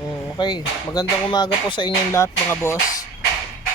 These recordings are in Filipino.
Oh, okay. Magandang umaga po sa inyong lahat mga boss.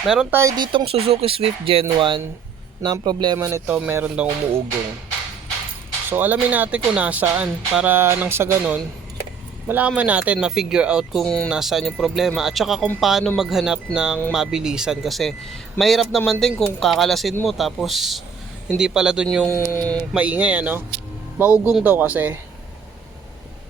Meron tayo ditong Suzuki Swift Gen 1 na ang problema nito meron daw umuugong. So alamin natin kung nasaan para nang sa ganun malaman natin, ma-figure out kung nasaan yung problema at saka kung paano maghanap ng mabilisan kasi mahirap naman din kung kakalasin mo tapos hindi pala dun yung maingay ano. Maugong daw kasi.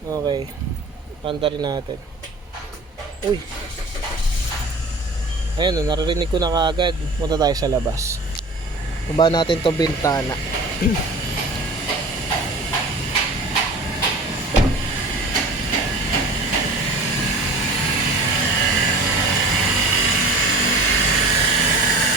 Okay. Panda rin natin. Uy. Ayun, naririnig ko na kaagad. Punta tayo sa labas. Baba natin tong bintana.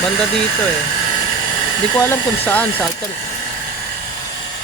Banda dito eh. Hindi ko alam kung saan. Sa, alter...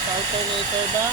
sa alternator ba?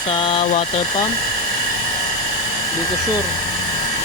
Sa water pump? Hindi ko sure.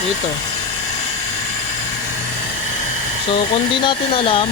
Dito. So, kung di natin alam,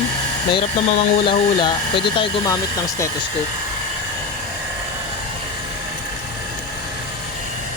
mahirap na mamangula-hula, pwede tayo gumamit ng stethoscope.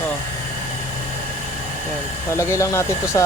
Oh. Yan. Palagay lang natin to sa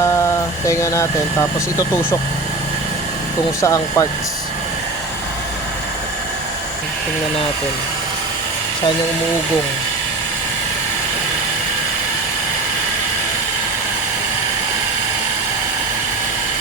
tenga natin, tapos itutusok kung saang parts. Tingnan natin. Saan yung umuugong.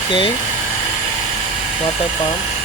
Okay. Water pump.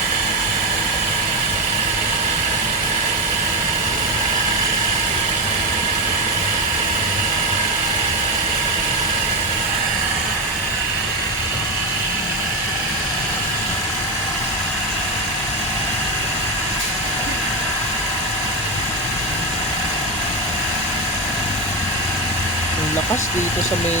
Lakas dito sa may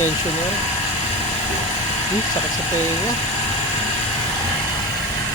tensioner. Eh, sakit sa tenga.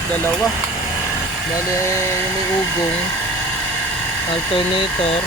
Dalawa. Yung may ugong, alternator,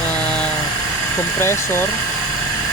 ah, compressor,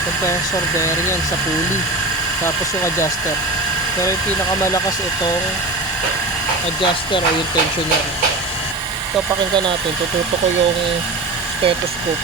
compressor bearing yan sa pulley. Tapos yung adjuster. Pero yung pinakamalakas itong adjuster o yung tensioner. Ito, pakinggan natin. Tututo ko yung stethoscope.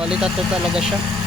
Balikat to talaga siya.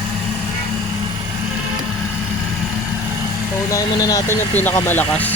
So, unahin muna natin yung pinakamalakas.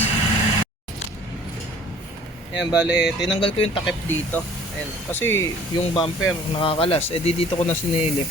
Ayan, bale, tinanggal ko yung takip dito. Ayan, kasi yung bumper nakakalas. Eh, di dito ko na sinilip.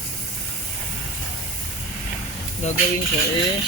Gagawin ko is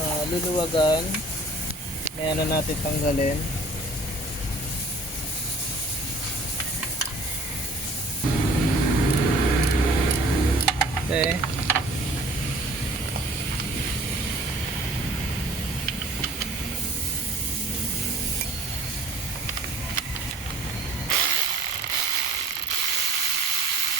ah, luluwagan. May ano natin tanggalin. Okay.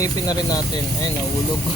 Pasilipin na rin natin. Ayun, nahulog.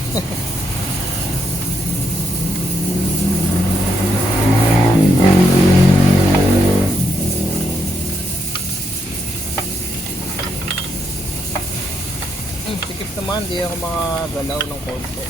Hmm, sikip naman, di ako makagalaw ng konti.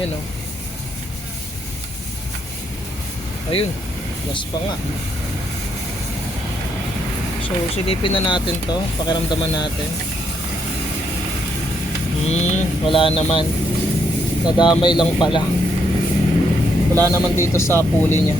Yan o. Ayun, gas pa nga. So, silipin na natin to. Pakiramdaman natin. Wala naman. Nadamay lang pala. Wala naman dito sa pulley niya.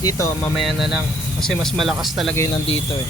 Dito, mamaya na lang. Kasi mas malakas talaga yun nandito eh.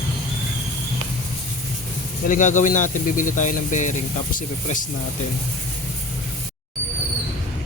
Bali gagawin natin, bibili tayo ng bearing tapos ipipress natin.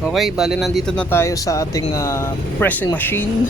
Okay, bali nandito na tayo sa ating ah, pressing machine.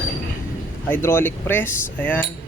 Hydraulic press. Ayan.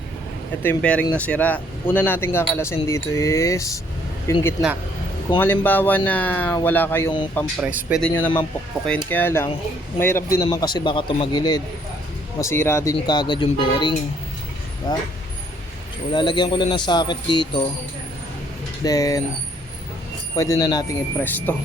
Ito yung bearing na sira. Una natin kakalasin dito is yung gitna. Kung halimbawa na wala kayong pampress, pwede nyo naman pukpukin. Kaya lang, mahirap din naman kasi baka tumagilid. Masira din kagad yung bearing. Diba? So, lalagyan ko lang ng socket dito. Then, pwede na nating i-press to.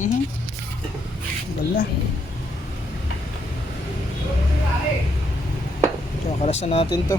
Mhm. Wala. So, kalasan natin to.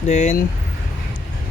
Then,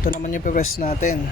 ito naman yung press natin.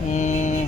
Hmm,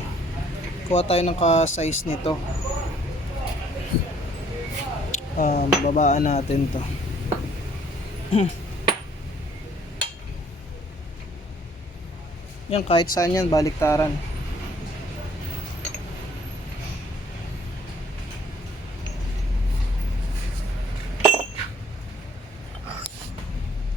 kuha tayo ng ka-size nito. Um, babaan natin to. Yan kahit saan yan baliktaran.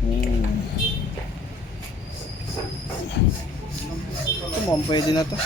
Hmm. Ito mo, pwede na to.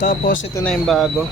Tapos ito na yung bago.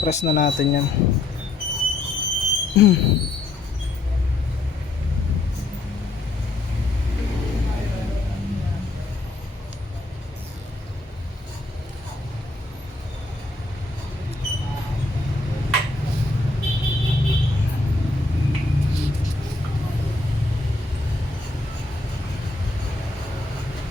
Press na natin yan.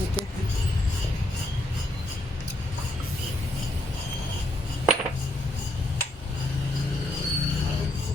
Okay.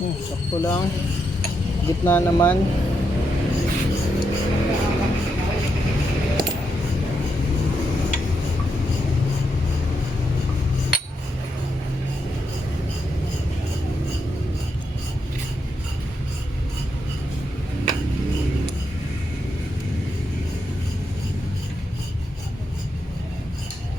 Hmm, sakto lang. Gitna naman.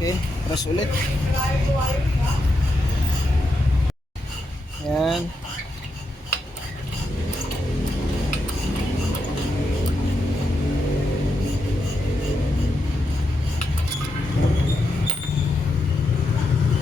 Okay, press ulit. Yan.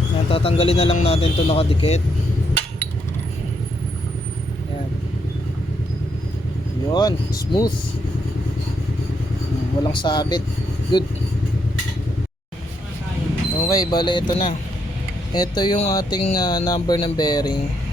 Yan, tatanggalin na lang natin to nakadikit. Yan. Yun, smooth. Walang sabit. Good. Okay, bale ito na. Ito yung ating ah, number ng bearing.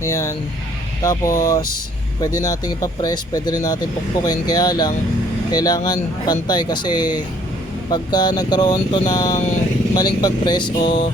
Ayan. Tapos, pwede nating ipapress, pwede rin natin pukpukin. Kaya lang, kailangan pantay kasi pagka nagkaroon to ng maling pagpress o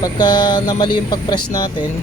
pagka namali yung pagpress natin,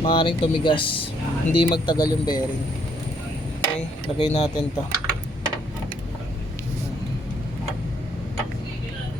maaaring tumigas. Hindi magtagal yung bearing. Okay, lagay natin to.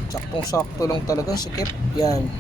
Saktong sakto lang talaga sikip. Yan.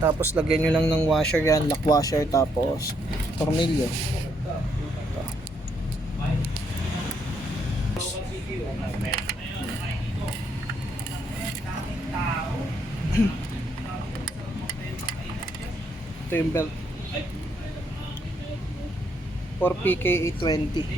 Tapos lagyan nyo lang ng washer yan, lock washer, tapos tornilyo. Ito. Yung belt. 4PK 820.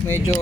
Medyo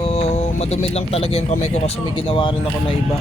madumi lang talaga yung kamay ko kasi may ginawa rin ako na iba.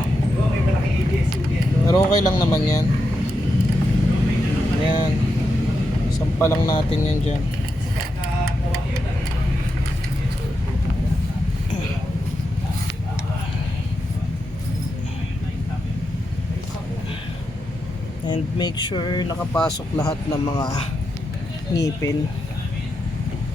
Pero okay lang naman yan. Yan. Sampa lang natin yan dyan. And make sure nakapasok lahat ng mga ngipin.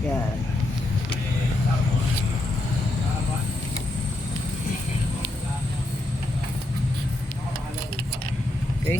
Yan. Okay.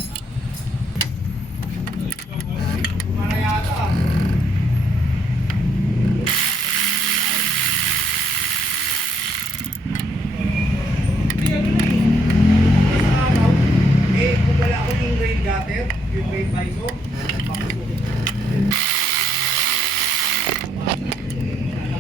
Eh, kung wala ako yung rain gutter, yung rain viso,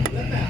Wala na.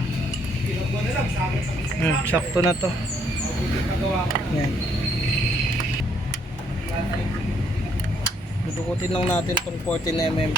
Pinagwa na lang sa akin sa kasi. Hmm, sakto na to. Yan. Dudukutin lang natin tong 14mm.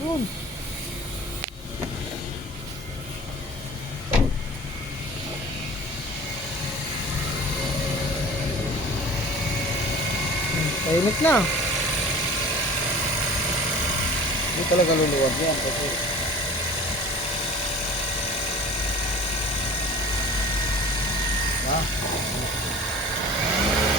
Yun. Tahimik na. Hindi talaga luluwag yan kasi Ah.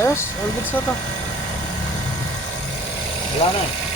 Ayos all goods na to. Wala na.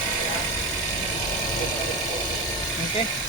Okay.